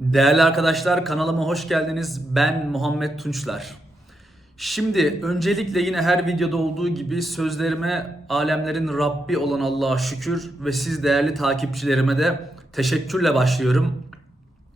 Değerli arkadaşlar kanalıma hoş geldiniz. Ben Muhammed Tunçlar. Şimdi öncelikle yine her videoda olduğu gibi sözlerime alemlerin Rabbi olan Allah'a şükür ve siz değerli takipçilerime de teşekkürle başlıyorum.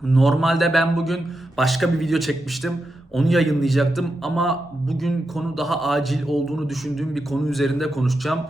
Normalde ben bugün başka bir video çekmiştim. Onu yayınlayacaktım ama bugün konu daha acil olduğunu düşündüğüm bir konu üzerinde konuşacağım.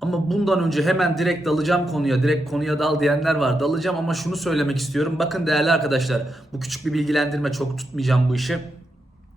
Ama bundan önce hemen direkt dalacağım konuya, direkt konuya dal diyenler var. Dalacağım ama şunu söylemek istiyorum. Bakın değerli arkadaşlar, bu küçük bir bilgilendirme çok tutmayacağım bu işi.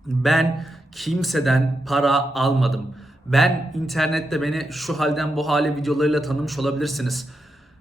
Ben kimseden para almadım. Ben internette beni şu halden bu hale videolarıyla tanımış olabilirsiniz.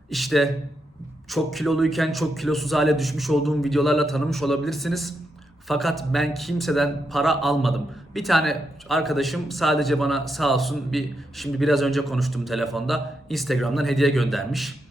İşte çok kiloluyken çok kilosuz hale düşmüş olduğum videolarla tanımış olabilirsiniz. Fakat ben kimseden para almadım. Bir tane arkadaşım sadece bana sağ olsun bir şimdi biraz önce konuştum telefonda Instagram'dan hediye göndermiş.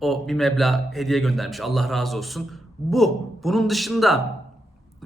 O bir meblağ hediye göndermiş. Allah razı olsun. Bu. Bunun dışında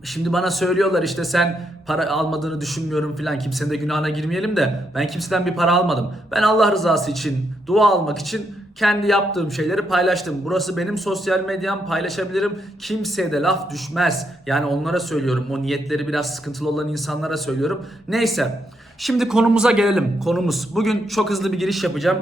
Şimdi bana söylüyorlar işte sen para almadığını düşünmüyorum filan kimsenin de günahına girmeyelim de ben kimseden bir para almadım. Ben Allah rızası için dua almak için kendi yaptığım şeyleri paylaştım. Burası benim sosyal medyam paylaşabilirim. Kimseye de laf düşmez. Yani onlara söylüyorum. O niyetleri biraz sıkıntılı olan insanlara söylüyorum. Neyse. Şimdi konumuza gelelim. Konumuz. Bugün çok hızlı bir giriş yapacağım.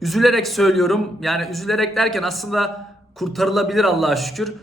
Üzülerek söylüyorum. Yani üzülerek derken aslında kurtarılabilir Allah'a şükür.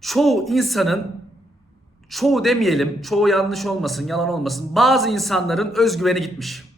Çoğu insanın çoğu demeyelim, çoğu yanlış olmasın, yalan olmasın. Bazı insanların özgüveni gitmiş.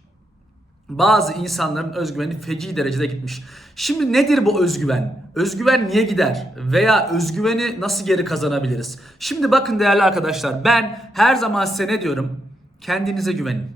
Bazı insanların özgüveni feci derecede gitmiş. Şimdi nedir bu özgüven? Özgüven niye gider? Veya özgüveni nasıl geri kazanabiliriz? Şimdi bakın değerli arkadaşlar ben her zaman size ne diyorum? Kendinize güvenin.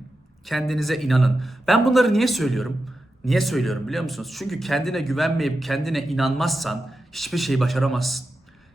Kendinize inanın. Ben bunları niye söylüyorum? Niye söylüyorum biliyor musunuz? Çünkü kendine güvenmeyip kendine inanmazsan hiçbir şeyi başaramazsın.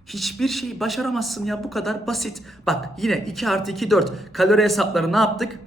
Hiçbir şeyi başaramazsın ya bu kadar basit. Bak yine 2 artı 2 4 kalori hesapları ne yaptık?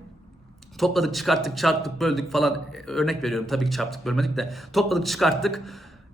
Topladık, çıkarttık, çarptık, böldük falan. E, Örnek veriyorum tabii ki çarptık, bölmedik de. Topladık, çıkarttık.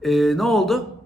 Ee, ne oldu?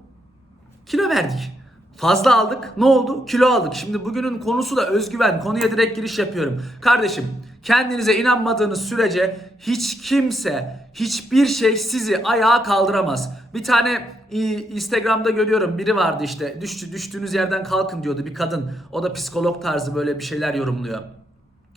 Kilo verdik. Fazla aldık. Ne oldu? Kilo aldık. Şimdi bugünün konusu da özgüven. Konuya direkt giriş yapıyorum. Kardeşim kendinize inanmadığınız sürece hiç kimse, hiçbir şey sizi ayağa kaldıramaz. Bir tane i- Instagram'da görüyorum biri vardı işte düştü, düştüğünüz yerden kalkın diyordu bir kadın. O da psikolog tarzı böyle bir şeyler yorumluyor.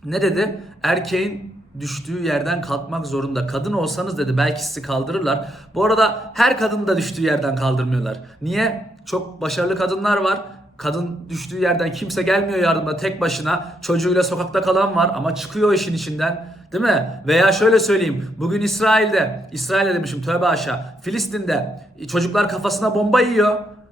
Ne dedi? Erkeğin düştüğü yerden kalkmak zorunda. Kadın olsanız dedi belki sizi kaldırırlar. Bu arada her kadın da düştüğü yerden kaldırmıyorlar. Niye? Çok başarılı kadınlar var. Kadın düştüğü yerden kimse gelmiyor yardıma tek başına. Çocuğuyla sokakta kalan var ama çıkıyor işin içinden. Değil mi? Veya şöyle söyleyeyim. Bugün İsrail'de, İsrail'de demişim tövbe aşağı. Filistin'de çocuklar kafasına bomba yiyor.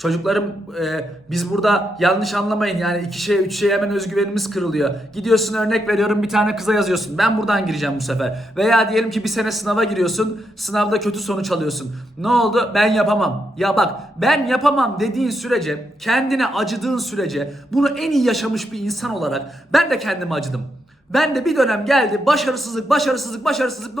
Çocuklarım e, biz burada yanlış anlamayın yani iki şeye üç şeye hemen özgüvenimiz kırılıyor. Gidiyorsun örnek veriyorum bir tane kıza yazıyorsun. Ben buradan gireceğim bu sefer. Veya diyelim ki bir sene sınava giriyorsun. Sınavda kötü sonuç alıyorsun. Ne oldu? Ben yapamam. Ya bak ben yapamam dediğin sürece kendine acıdığın sürece bunu en iyi yaşamış bir insan olarak ben de kendime acıdım. Ben de bir dönem geldi başarısızlık başarısızlık başarısızlık ne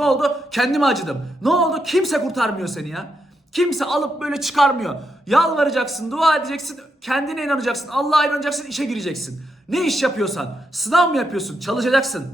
oldu? Kendime acıdım. Ne oldu? Kimse kurtarmıyor seni ya. Kimse alıp böyle çıkarmıyor. Yalvaracaksın, dua edeceksin, kendine inanacaksın, Allah'a inanacaksın, işe gireceksin. Ne iş yapıyorsan, sınav mı yapıyorsun, çalışacaksın.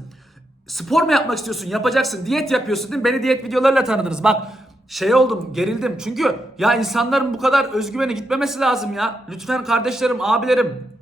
Spor mu yapmak istiyorsun, yapacaksın. Diyet yapıyorsun değil mi? Beni diyet videolarıyla tanıdınız. Bak şey oldum, gerildim. Çünkü ya insanların bu kadar özgüveni gitmemesi lazım ya. Lütfen kardeşlerim, abilerim,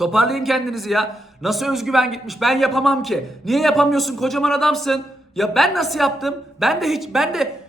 Toparlayın kendinizi ya. Nasıl özgüven gitmiş? Ben yapamam ki. Niye yapamıyorsun? Kocaman adamsın. Ya ben nasıl yaptım? Ben de hiç ben de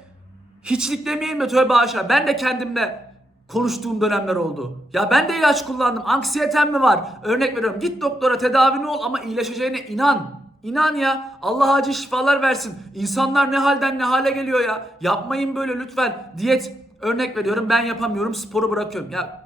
hiçlik demeyeyim de tövbe aşağı. Ben de kendimle konuştuğum dönemler oldu. Ya ben de ilaç kullandım. Anksiyetem mi var? Örnek veriyorum. Git doktora tedavini ol ama iyileşeceğine inan. İnan ya. Allah acil şifalar versin. İnsanlar ne halden ne hale geliyor ya. Yapmayın böyle lütfen. Diyet örnek veriyorum. Ben yapamıyorum. Sporu bırakıyorum. Ya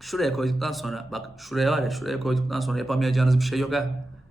Şuraya koyduktan sonra bak şuraya var ya şuraya koyduktan sonra yapamayacağınız bir şey yok ha.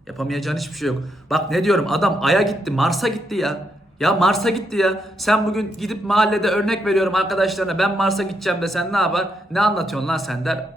Yapamayacağın hiçbir şey yok. Bak ne diyorum adam Ay'a gitti Mars'a gitti ya. Ya Mars'a gitti ya. Sen bugün gidip mahallede örnek veriyorum arkadaşlarına ben Mars'a gideceğim de sen ne yapar? Ne anlatıyorsun lan sen der.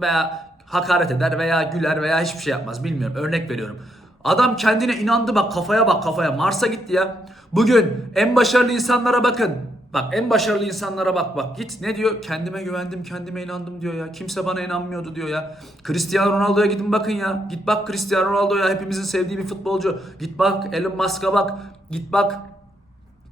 Veya hakaret eder veya güler veya hiçbir şey yapmaz bilmiyorum örnek veriyorum. Adam kendine inandı bak kafaya bak kafaya Mars'a gitti ya. Bugün en başarılı insanlara bakın. Bak en başarılı insanlara bak bak git ne diyor? Kendime güvendim, kendime inandım diyor ya. Kimse bana inanmıyordu diyor ya. Cristiano Ronaldo'ya gidin bakın ya. Git bak Cristiano Ronaldo'ya hepimizin sevdiği bir futbolcu. Git bak Elon Musk'a bak. Git bak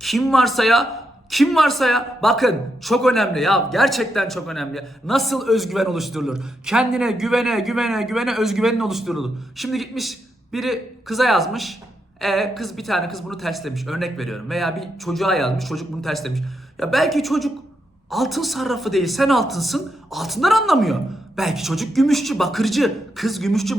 kim varsa ya Kim varsa ya bakın çok önemli ya gerçekten çok önemli. Nasıl özgüven oluşturulur? Kendine güvene güvene güvene özgüvenin oluşturulur. Şimdi gitmiş biri kıza yazmış. E kız bir tane kız bunu terslemiş. Örnek veriyorum. Veya bir çocuğa yazmış. Çocuk bunu terslemiş. Ya belki çocuk altın sarrafı değil. Sen altınsın. Altından anlamıyor. Belki çocuk gümüşçü, bakırcı. Kız gümüşçü,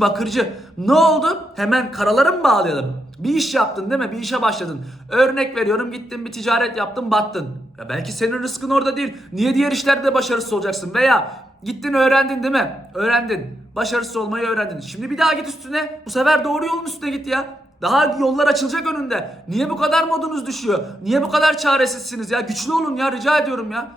bakırcı. Ne oldu? Hemen karaları mı bağlayalım? Bir iş yaptın değil mi? Bir işe başladın. Örnek veriyorum gittin bir ticaret yaptın battın. Ya belki senin rızkın orada değil. Niye diğer işlerde başarısız olacaksın? Veya gittin öğrendin değil mi? Öğrendin. Başarısız olmayı öğrendin. Şimdi bir daha git üstüne. Bu sefer doğru yolun üstüne git ya. Daha yollar açılacak önünde. Niye bu kadar modunuz düşüyor? Niye bu kadar çaresizsiniz ya? Güçlü olun ya rica ediyorum ya.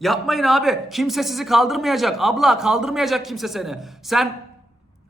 Yapmayın abi. Kimse sizi kaldırmayacak. Abla kaldırmayacak kimse seni. Sen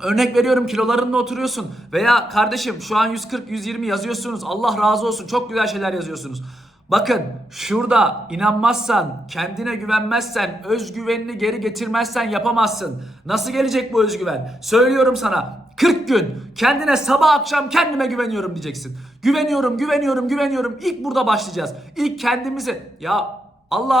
Örnek veriyorum kilolarınla oturuyorsun veya kardeşim şu an 140 120 yazıyorsunuz. Allah razı olsun. Çok güzel şeyler yazıyorsunuz. Bakın şurada inanmazsan, kendine güvenmezsen, özgüvenini geri getirmezsen yapamazsın. Nasıl gelecek bu özgüven? Söylüyorum sana. 40 gün kendine sabah akşam kendime güveniyorum diyeceksin. Güveniyorum, güveniyorum, güveniyorum. İlk burada başlayacağız. İlk kendimizi ya Allah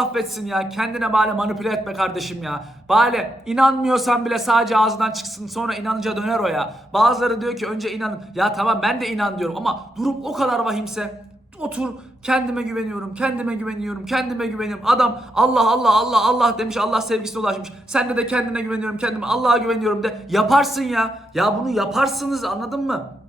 affetsin ya kendine bari manipüle etme kardeşim ya. Bari inanmıyorsan bile sadece ağzından çıksın sonra inanınca döner o ya. Bazıları diyor ki önce inanın. Ya tamam ben de inan diyorum ama durum o kadar vahimse otur kendime güveniyorum, kendime güveniyorum, kendime güveniyorum. Adam Allah Allah Allah Allah demiş Allah sevgisine ulaşmış. Sen de de kendine güveniyorum, kendime Allah'a güveniyorum de. Yaparsın ya. Ya bunu yaparsınız anladın mı?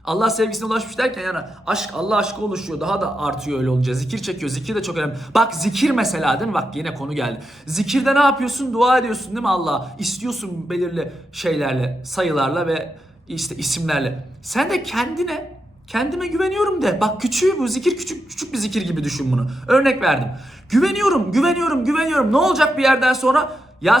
Allah sevgisine ulaşmış derken yani aşk Allah aşkı oluşuyor. Daha da artıyor öyle olunca. Zikir çekiyor. Zikir de çok önemli. Bak zikir mesela değil mi? Bak yine konu geldi. Zikirde ne yapıyorsun? Dua ediyorsun değil mi Allah? İstiyorsun belirli şeylerle, sayılarla ve işte isimlerle. Sen de kendine kendime güveniyorum de. Bak küçüğü bu. Zikir küçük küçük bir zikir gibi düşün bunu. Örnek verdim. Güveniyorum, güveniyorum, güveniyorum. Ne olacak bir yerden sonra? Ya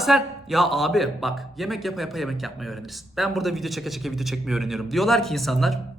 sen ya abi bak yemek yapa yapa yemek yapmayı öğrenirsin. Ben burada video çeke çeke video çekmeyi öğreniyorum. Diyorlar ki insanlar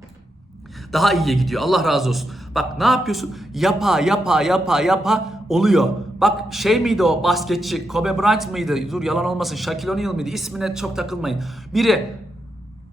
daha iyiye gidiyor. Allah razı olsun. Bak ne yapıyorsun? Yapa yapa yapa yapa oluyor. Bak şey miydi o basketçi? Kobe Bryant mıydı? Dur yalan olmasın. Shaquille O'Neal mıydı? İsmine çok takılmayın. Biri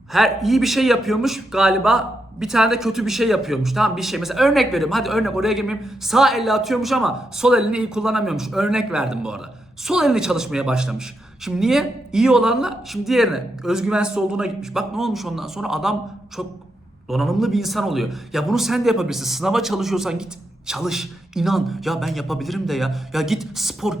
her iyi bir şey yapıyormuş galiba bir tane de kötü bir şey yapıyormuş. Tamam bir şey mesela örnek veriyorum. Hadi örnek oraya girmeyeyim. Sağ elle atıyormuş ama sol elini iyi kullanamıyormuş. Örnek verdim bu arada. Sol elini çalışmaya başlamış. Şimdi niye? İyi olanla şimdi diğerine özgüvensiz olduğuna gitmiş. Bak ne olmuş ondan sonra adam çok donanımlı bir insan oluyor. Ya bunu sen de yapabilirsin. Sınava çalışıyorsan git çalış. inan. Ya ben yapabilirim de ya. Ya git spor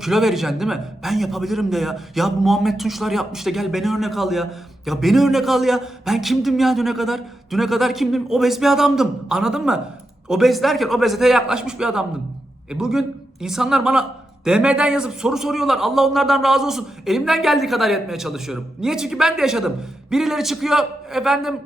kilo vereceksin değil mi? Ben yapabilirim de ya. Ya bu Muhammed Tunçlar yapmış da gel beni örnek al ya. Ya beni örnek al ya. Ben kimdim ya düne kadar? Düne kadar kimdim? Obez bir adamdım. Anladın mı? Obez derken obeziteye yaklaşmış bir adamdım. E bugün insanlar bana DM'den yazıp soru soruyorlar. Allah onlardan razı olsun. Elimden geldiği kadar yetmeye çalışıyorum. Niye? Çünkü ben de yaşadım. Birileri çıkıyor efendim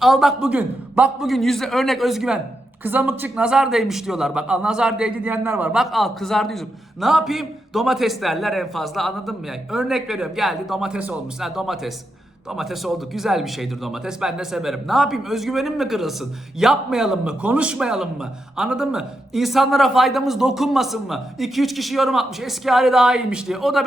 Al bak bugün. Bak bugün yüzde örnek özgüven. Kızamıkçık nazar değmiş diyorlar. Bak al nazar değdi diyenler var. Bak al kızardı yüzüm. Ne yapayım? Domates derler en fazla anladın mı yani? Örnek veriyorum geldi domates olmuş. Ha domates. Domates olduk. Güzel bir şeydir domates. Ben de severim. Ne yapayım? Özgüvenim mi kırılsın? Yapmayalım mı? Konuşmayalım mı? Anladın mı? İnsanlara faydamız dokunmasın mı? 2-3 kişi yorum atmış. Eski hali daha iyiymiş diye. O da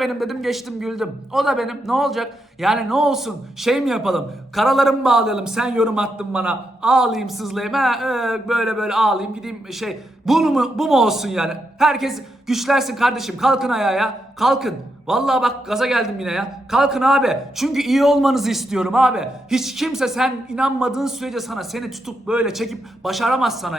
benim dedim geçtim güldüm. O da benim. Ne olacak? Yani ne olsun? Şey mi yapalım? Karalarımı bağlayalım. Sen yorum attın bana. Ağlayayım sızlayayım. Ha, ee, böyle böyle ağlayayım gideyim şey. Bu mu, bu mu olsun yani? Herkes güçlensin kardeşim. Kalkın ayağa ya. Kalkın. Vallahi bak gaza geldim yine ya. Kalkın abi. Çünkü iyi olmanızı istiyorum abi. Hiç kimse sen inanmadığın sürece sana seni tutup böyle çekip başaramaz sana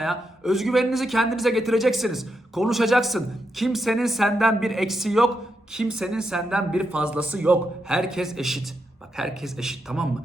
ya. Özgüveninizi kendinize getireceksiniz. Konuşacaksın. Kimsenin senden bir eksiği yok. Kimsenin senden bir fazlası yok. Herkes eşit. Bak herkes eşit tamam mı?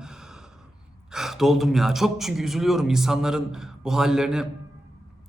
Doldum ya. Çok çünkü üzülüyorum insanların bu hallerini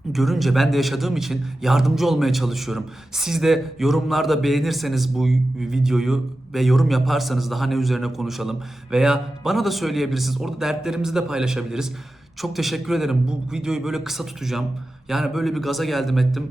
görünce ben de yaşadığım için yardımcı olmaya çalışıyorum. Siz de yorumlarda beğenirseniz bu videoyu ve yorum yaparsanız daha ne üzerine konuşalım veya bana da söyleyebilirsiniz. Orada dertlerimizi de paylaşabiliriz. Çok teşekkür ederim. Bu videoyu böyle kısa tutacağım. Yani böyle bir gaza geldim ettim.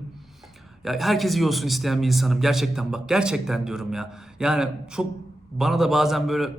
Ya herkes iyi olsun isteyen bir insanım. Gerçekten bak gerçekten diyorum ya. Yani çok bana da bazen böyle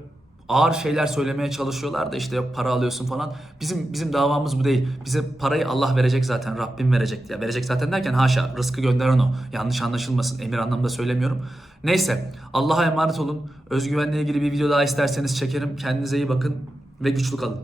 ağır şeyler söylemeye çalışıyorlar da işte yok para alıyorsun falan. Bizim bizim davamız bu değil. Bize parayı Allah verecek zaten. Rabbim verecek ya. Verecek zaten derken haşa rızkı gönderen o. Yanlış anlaşılmasın. Emir anlamda söylemiyorum. Neyse Allah'a emanet olun. Özgüvenle ilgili bir video daha isterseniz çekerim. Kendinize iyi bakın ve güçlü kalın.